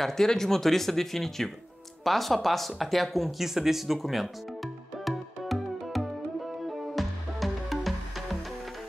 Carteira de motorista definitiva. Passo a passo até a conquista desse documento.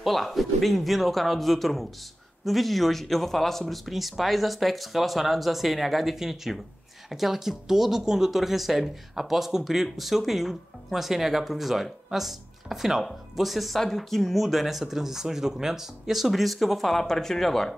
Olá, bem-vindo ao canal do Dr. Multos. No vídeo de hoje eu vou falar sobre os principais aspectos relacionados à CNH definitiva, aquela que todo condutor recebe após cumprir o seu período com a CNH provisória. Mas, afinal, você sabe o que muda nessa transição de documentos? E é sobre isso que eu vou falar a partir de agora.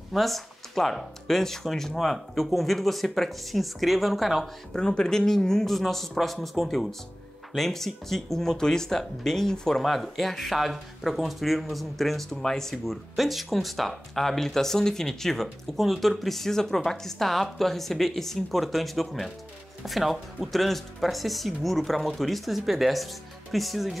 Mas, claro, antes de continuar, eu convido você para que se inscreva no canal para não perder nenhum dos nossos próximos conteúdos. Lembre-se que um motorista bem informado é a chave para construirmos um trânsito mais seguro. Antes de conquistar a habilitação definitiva, o condutor precisa provar que está apto a receber esse importante documento. Afinal, o trânsito, para ser seguro para motoristas e pedestres, precisa de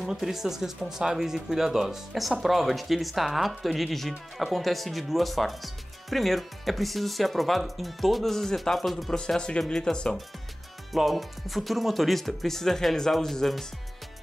motoristas responsáveis e cuidadosos. Essa prova de que ele está apto a dirigir acontece de duas formas. Primeiro, é preciso ser aprovado em todas as etapas do processo de habilitação. Logo, o futuro motorista precisa realizar os exames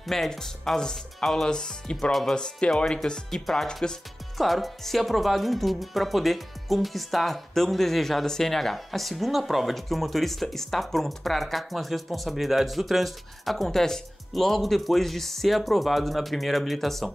médicos, as aulas e provas teóricas e práticas, e, claro, ser aprovado em tudo para poder conquistar a tão desejada CNH. A segunda prova de que o motorista está pronto para arcar com as responsabilidades do trânsito acontece logo depois de ser aprovado na primeira habilitação,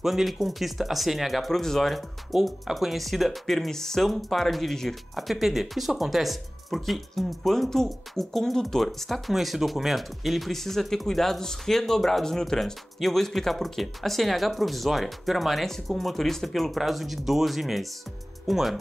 quando ele conquista a CNH provisória ou a conhecida permissão para dirigir, a PPD. Isso acontece porque enquanto o condutor está com esse documento, ele precisa ter cuidados redobrados no trânsito. E eu vou explicar por quê. A CNH provisória permanece com o motorista pelo prazo de 12 meses, um ano.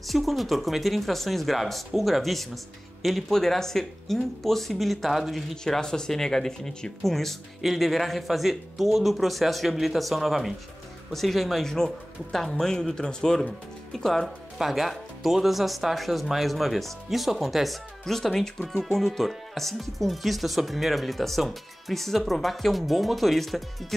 Se o condutor cometer infrações graves ou gravíssimas, ele poderá ser impossibilitado de retirar sua CNH definitiva. Com isso, ele deverá refazer todo o processo de habilitação novamente. Você já imaginou o tamanho do transtorno? E claro, pagar todas as taxas mais uma vez. Isso acontece justamente porque o condutor, assim que conquista sua primeira habilitação, precisa provar que é um bom motorista e que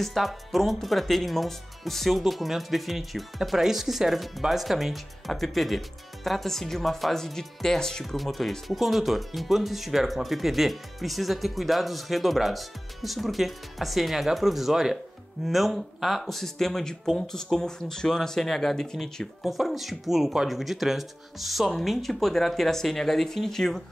está pronto para ter em mãos o seu documento definitivo. É para isso que serve basicamente a PPD. Trata-se de uma fase de teste para o motorista. O condutor, enquanto estiver com a PPD, precisa ter cuidados redobrados. Isso porque a CNH provisória não há o sistema de pontos como funciona a CNH definitiva. Conforme estipula o Código de Trânsito, somente poderá ter a CNH definitiva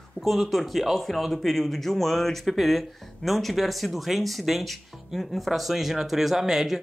o condutor que, ao final do período de um ano de PPD, não tiver sido reincidente em infrações de natureza média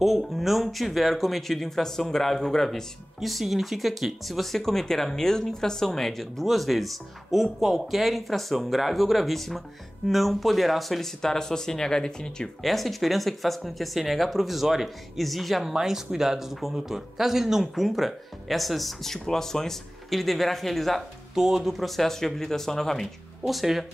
ou não tiver cometido infração grave ou gravíssima. Isso significa que, se você cometer a mesma infração média duas vezes ou qualquer infração grave ou gravíssima, não poderá solicitar a sua CNH definitiva. Essa é a diferença que faz com que a CNH provisória exija mais cuidados do condutor. Caso ele não cumpra essas estipulações, ele deverá realizar todo o processo de habilitação novamente ou seja,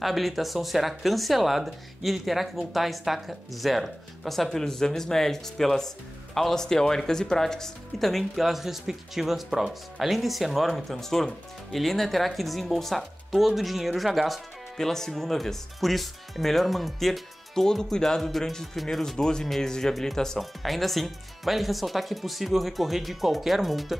a habilitação será cancelada e ele terá que voltar à estaca zero, passar pelos exames médicos, pelas aulas teóricas e práticas e também pelas respectivas provas. Além desse enorme transtorno, ele ainda terá que desembolsar todo o dinheiro já gasto pela segunda vez. Por isso, é melhor manter todo o cuidado durante os primeiros 12 meses de habilitação. Ainda assim, vale ressaltar que é possível recorrer de qualquer multa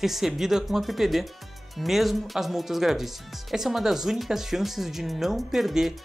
recebida com a PPD mesmo as multas gravíssimas. Essa é uma das únicas chances de não perder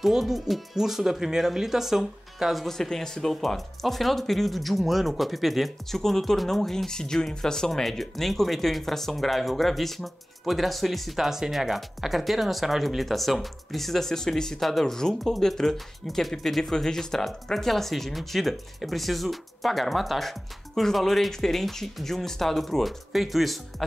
todo o curso da primeira habilitação caso você tenha sido autuado. Ao final do período de um ano com a PPD, se o condutor não reincidiu em infração média nem cometeu infração grave ou gravíssima, poderá solicitar a CNH. A Carteira Nacional de Habilitação precisa ser solicitada junto ao Detran em que a PPD foi registrada. Para que ela seja emitida, é preciso pagar uma taxa cujo valor é diferente de um estado para o outro. Feito isso, a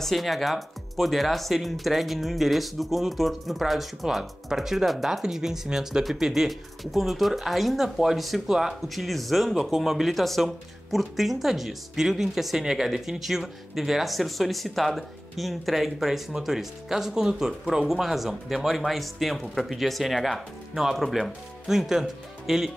CNH poderá ser entregue no endereço do condutor no prazo estipulado. A partir da data de vencimento da PPD, o condutor ainda pode circular utilizando-a como habilitação por 30 dias, período em que a CNH definitiva deverá ser solicitada e entregue para esse motorista. Caso o condutor, por alguma razão, demore mais tempo para pedir a CNH, não há problema. No entanto, ele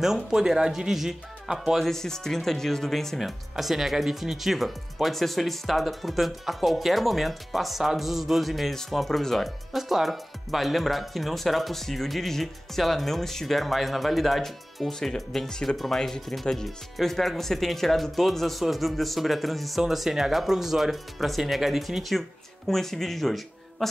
não poderá dirigir após esses 30 dias do vencimento. A CNH definitiva pode ser solicitada, portanto, a qualquer momento passados os 12 meses com a provisória. Mas claro, vale lembrar que não será possível dirigir se ela não estiver mais na validade, ou seja, vencida por mais de 30 dias. Eu espero que você tenha tirado todas as suas dúvidas sobre a transição da CNH provisória para a CNH definitiva com esse vídeo de hoje. Mas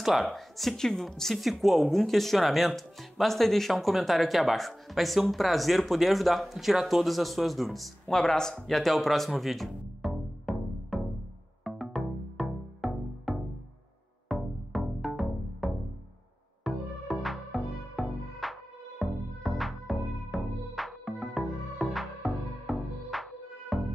claro, se, se ficou algum questionamento, basta deixar um comentário aqui abaixo. Vai ser um prazer poder ajudar e tirar todas as suas dúvidas. Um abraço e até o próximo vídeo.